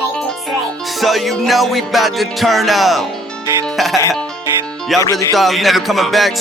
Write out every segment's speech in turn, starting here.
So you know we about to turn up. Y'all really thought I was never coming back?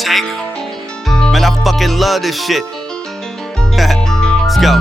Man, I fucking love this shit. Let's go.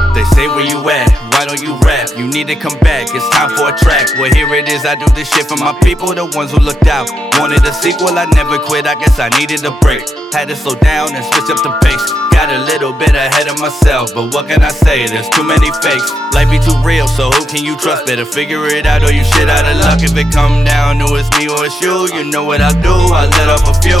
They say where you at, why don't you rap? You need to come back, it's time for a track. Well, here it is, I do this shit for my people, the ones who looked out. Wanted a sequel, I never quit, I guess I needed a break. Had to slow down and switch up the pace. Got a little bit ahead of myself, but what can I say? There's too many fakes. Life be too real, so who can you trust? Better figure it out or you shit out of luck. If it come down to it's me or it's you, you know what I do. I let up a few.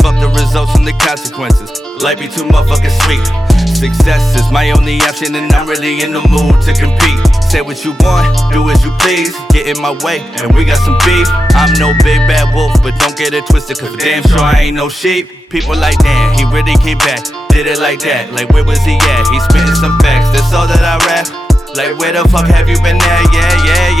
Fuck the results and the consequences. Life be too motherfucking sweet. Success is my only option, and I'm really in the mood to compete. Say what you want, do as you please. Get in my way, and we got some beef. I'm no big bad wolf, but don't get it twisted, cause damn sure I ain't no sheep. People like, damn, he really came back. Did it like that, like where was he at? He spitting some facts, that's all that I rap. Like where the fuck have you been at? Yeah, yeah,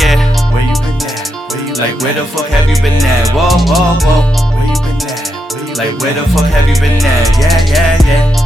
yeah. Where you been at? Where you like where the fuck have you been at? Whoa, whoa, whoa. Where you been at? Where you like where the fuck have you been at? Yeah, yeah, yeah.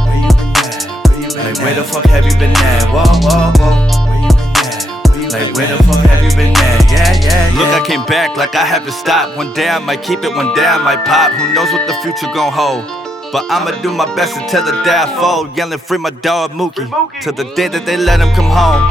Like where the fuck have you been at? Whoa, whoa, whoa. Where you been at? Where you like where the fuck have you been at? Yeah, yeah, yeah. Look, I came back like I haven't stopped. One day I might keep it, one day I might pop. Who knows what the future gon' hold? But I'ma do my best until the day I fall. Yelling free my dog Mookie. Till the day that they let him come home.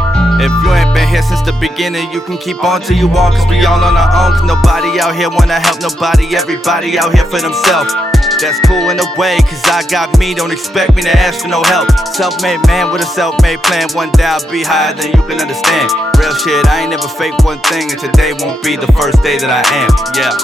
If you ain't been here since the beginning, you can keep on till you want. Cause we all on our own. Cause nobody out here wanna help nobody. Everybody out here for themselves. That's cool in a way, cause I got me, don't expect me to ask for no help. Self made man with a self made plan, one day I'll be higher than you can understand. Real shit, I ain't never fake one thing, and today won't be the first day that I am. Yeah.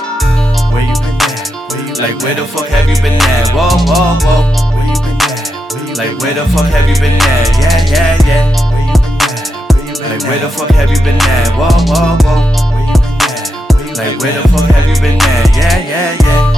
Where you been at? Where you like, where the fuck have you been at? Whoa, whoa, whoa. Where you been at? Where you like, where the fuck have you been at? Yeah, yeah, yeah. Where you been at? Where you been like, where the fuck have you been at? Whoa, whoa, whoa. Where you been at? Where you like, where the fuck have you been at? Yeah, yeah, yeah.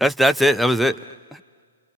That's that's it. That was it.